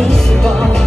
principal